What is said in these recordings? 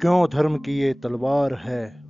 क्यों धर्म की ये तलवार है?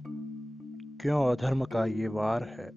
क्यों अधर्म का ये वार है?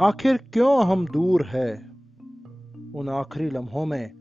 आखिर क्यों हम दूर है? उन आखिरी लम्हों में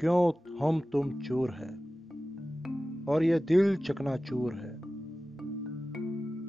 क्यों हम तुम चूर है? और ये दिल चकनाचूर है।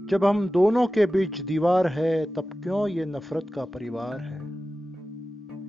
जब हम दोनों के बीच दीवार है, तब क्यों ये नफरत का परिवार है?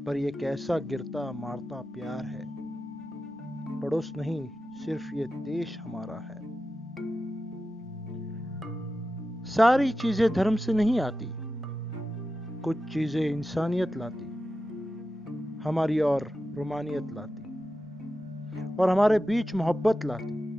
पर ये कैसा गिरता मारता प्यार है? पड़ोस नहीं, सिर्फ़ ये देश हमारा है। सारी चीज़ें धर्म से नहीं आती। कुछ चीज़ें इंसानियत लाती। हमारी और रोमानियत लाती। और हमारे बीच मोहब्बत लाती।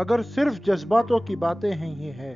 अगर सिर्फ़ जज्बातों की बातें हैं ही है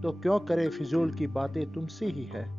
तो क्यों करे फिजूल की बातें तुमसे ही है?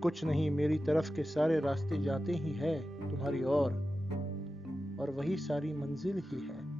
कुछ नहीं मेरी तरफ़ के सारे रास्ते जाते ही है तुम्हारी और, और वही सारी मंजिल ही है।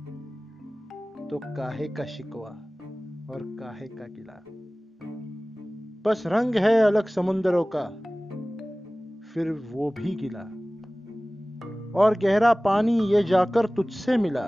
तो काहे का शिकवा? और काहे का गिला बस रंग है अलग समुंदरों का, फिर वो भी गिला और गहरा पानी ये जाकर तुझसे मिला,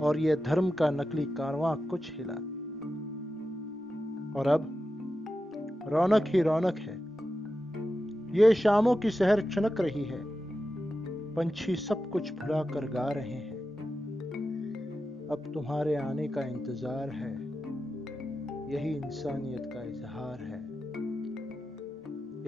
और ये धर्म का नकली कारवां कुछ हिला। और अब रौनक ही रौनक है। ये शामों की शहर चनक रही है, पंछी सब कुछ भुला कर गा रहे हैं। अब तुम्हारे आने का इंतज़ार है। यही इंसानियत का इजहार है।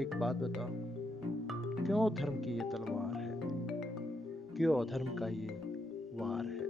एक बात बताओ, क्यों धर्म की ये तलवार है? क्यों अधर्म का ये वार है?